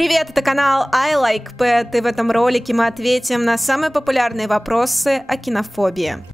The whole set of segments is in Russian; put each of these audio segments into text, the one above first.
Привет, это канал I Like Pet, и в этом ролике мы ответим на самые популярные вопросы о кинофобии.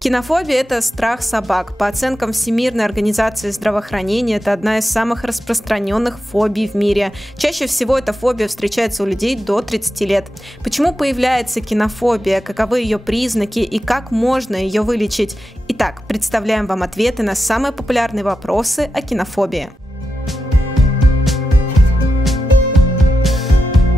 Кинофобия – это страх собак. По оценкам Всемирной организации здравоохранения, это одна из самых распространенных фобий в мире. Чаще всего эта фобия встречается у людей до 30 лет. Почему появляется кинофобия, каковы ее признаки и как можно ее вылечить? Итак, представляем вам ответы на самые популярные вопросы о кинофобии.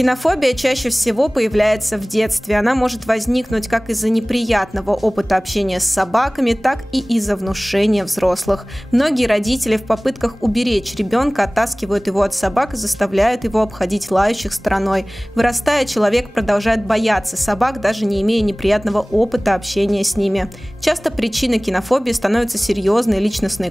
Кинофобия чаще всего появляется в детстве. Она может возникнуть как из-за неприятного опыта общения с собаками, так и из-за внушения взрослых. Многие родители в попытках уберечь ребенка оттаскивают его от собак и заставляют его обходить лающих стороной. Вырастая, человек продолжает бояться собак, даже не имея неприятного опыта общения с ними. Часто причиной кинофобии становятся серьезные личностные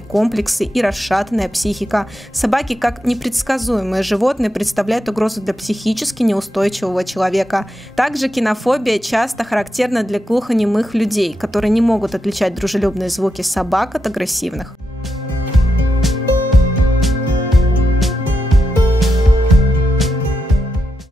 комплексы и расшатанная психика. Собаки, как непредсказуемые животные, представляют угрозу для психических психически неустойчивого человека. Также кинофобия часто характерна для глухонемых людей, которые не могут отличать дружелюбные звуки собак от агрессивных.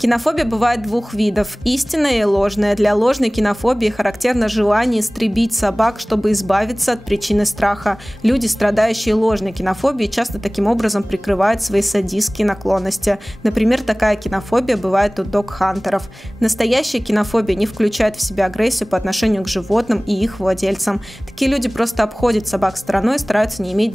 Кинофобия бывает двух видов – истинная и ложная. Для ложной кинофобии характерно желание истребить собак, чтобы избавиться от причины страха. Люди, страдающие ложной кинофобией, часто таким образом прикрывают свои садистские наклонности. Например, такая кинофобия бывает у дог-хантеров. Настоящая кинофобия не включает в себя агрессию по отношению к животным и их владельцам. Такие люди просто обходят собак стороной и стараются не иметь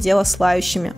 дела с лающими.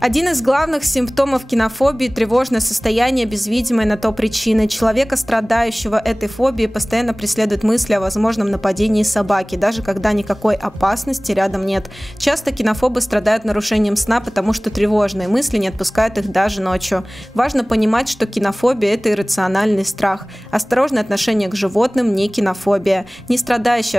Один из главных симптомов кинофобии – тревожное состояние без видимой на то причины. Человека, страдающего этой фобией, постоянно преследуют мысли о возможном нападении собаки, даже когда никакой опасности рядом нет. Часто кинофобы страдают нарушением сна, потому что тревожные мысли не отпускают их даже ночью. Важно понимать, что кинофобия – это иррациональный страх. Осторожное отношение к животным – не кинофобия. Не страдающие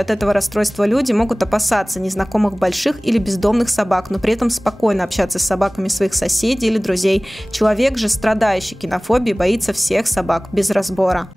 от этого расстройства люди могут опасаться незнакомых больших или бездомных собак, но при этом спокойно общаться с собаками своих соседей или друзей. Человек же, страдающий кинофобией, боится всех собак без разбора.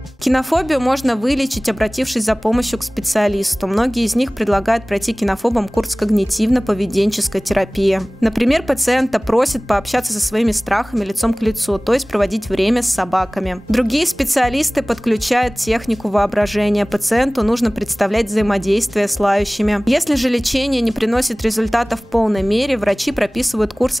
Кинофобию можно вылечить, обратившись за помощью к специалисту. Многие из них предлагают пройти кинофобам курс когнитивно-поведенческой терапии. Например, пациента просят пообщаться со своими страхами лицом к лицу, то есть проводить время с собаками. Другие специалисты подключают технику воображения. Пациенту нужно представлять взаимодействие с лающими. Если же лечение не приносит результата в полной мере, врачи прописывают курс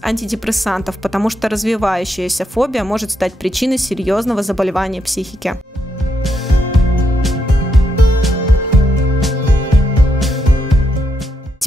антидепрессантов, потому что развивающаяся фобия может стать причиной серьезного заболевания психики.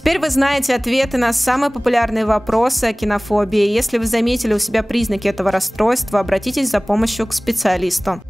Теперь вы знаете ответы на самые популярные вопросы о кинофобии. Если вы заметили у себя признаки этого расстройства, обратитесь за помощью к специалисту.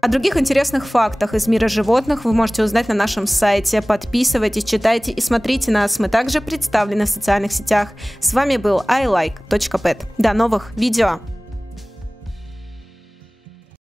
О других интересных фактах из мира животных вы можете узнать на нашем сайте. Подписывайтесь, читайте и смотрите нас. Мы также представлены в социальных сетях. С вами был iLike.pet. До новых видео!